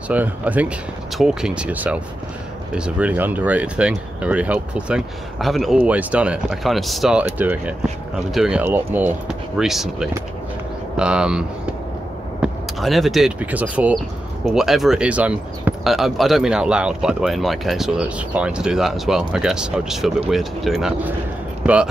So I think talking to yourself is a really underrated thing, a really helpful thing. I haven't always done it. I kind of started doing it. I've been doing it a lot more recently. Um, I never did because I thought, well, whatever it is, I'm. I, I don't mean out loud, by the way, in my case, although it's fine to do that as well. I guess I would just feel a bit weird doing that. But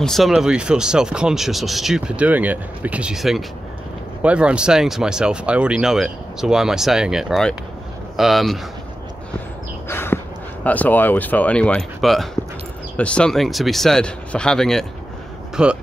on some level, you feel self-conscious or stupid doing it because you think, whatever I'm saying to myself, I already know it. So why am I saying it, right? Um, that's how I always felt anyway. But there's something to be said for having it put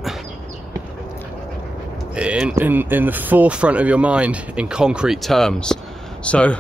in, in, in the forefront of your mind in concrete terms. So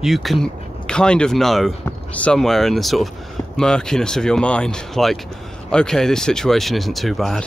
you can kind of know somewhere in the sort of murkiness of your mind, like, okay, this situation isn't too bad.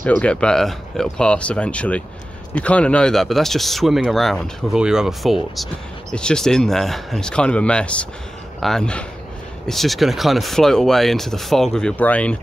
It'll get better. It'll pass eventually. You kind of know that, but that's just swimming around with all your other thoughts. It's just in there and it's kind of a mess. And it's just going to kind of float away into the fog of your brain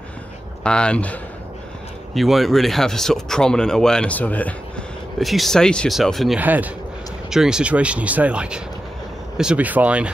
and you won't really have a sort of prominent awareness of it. But if you say to yourself in your head during a situation, you say, like, this will be fine,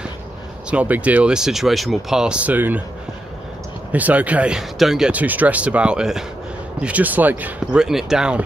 it's not a big deal, this situation will pass soon, it's okay, don't get too stressed about it. You've just like written it down,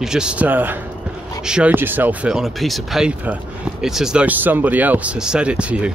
you've just uh, showed yourself it on a piece of paper. It's as though somebody else has said it to you.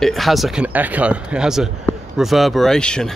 It has like an echo, it has a reverberation.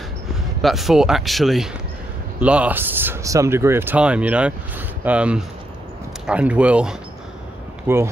That thought actually lasts some degree of time, you know, um, and will will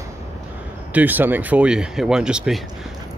do something for you. It won't just be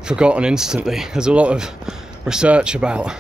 forgotten instantly. There's a lot of research about,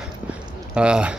uh,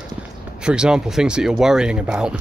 for example, things that you're worrying about.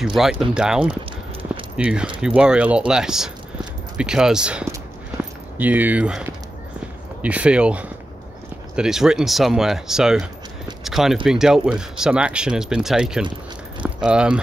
You write them down, you you worry a lot less because you you feel that it's written somewhere. So it's kind of being dealt with. Some action has been taken. Um,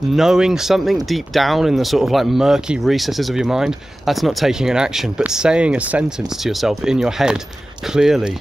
knowing something deep down in the sort of like murky recesses of your mind, that's not taking an action. But saying a sentence to yourself in your head clearly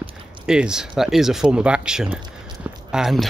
is that is a form of action, and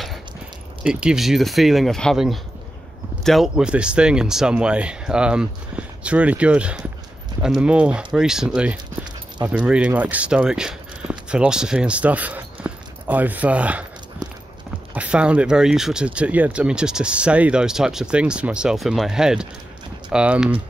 it gives you the feeling of having dealt with this thing in some way. Um, it's really good. And the more recently I've been reading like Stoic philosophy and stuff, I've uh, I found it very useful to, to, yeah I mean just to say those types of things to myself in my head um,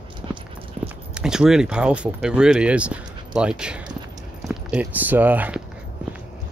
it's really powerful it really is like it's uh,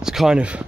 it's kind of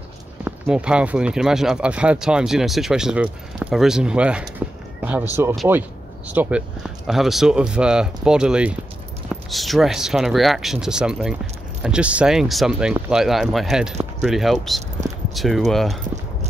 more powerful than you can imagine I've, I've had times you know situations have arisen where I have a sort of oi stop it I have a sort of uh, bodily stress kind of reaction to something and just saying something like that in my head really helps to uh,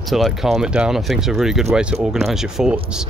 to like calm it down. I think it's a really good way to organize your thoughts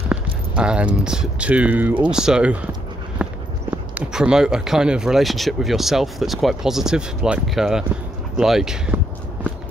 and to also promote a kind of relationship with yourself that's quite positive, like uh, like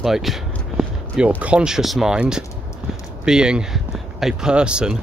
like your conscious mind being a person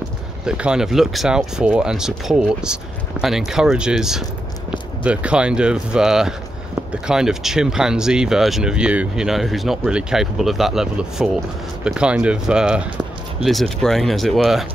that kind of looks out for and supports and encourages the kind of uh, the kind of chimpanzee version of you, you know, who's not really capable of that level of thought, the kind of uh, lizard brain, as it were,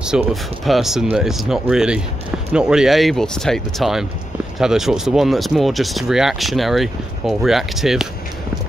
sort of person that is not really, not really able to take the time to have those thoughts. The one that's more just reactionary or reactive,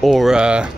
or uh,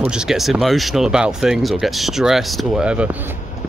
or just gets emotional about things or gets stressed or whatever.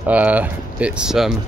Uh, it's um,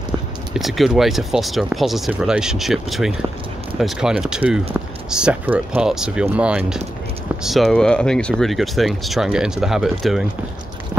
it's a good way to foster a positive relationship between those kind of two separate parts of your mind. So uh, I think it's a really good thing to try and get into the habit of doing,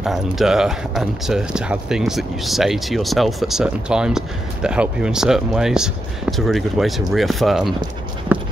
and uh, and to, to have things that you say to yourself at certain times that help you in certain ways. It's a really good way to reaffirm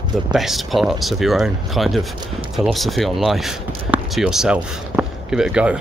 the best parts of your own kind of philosophy on life to yourself. Give it a go.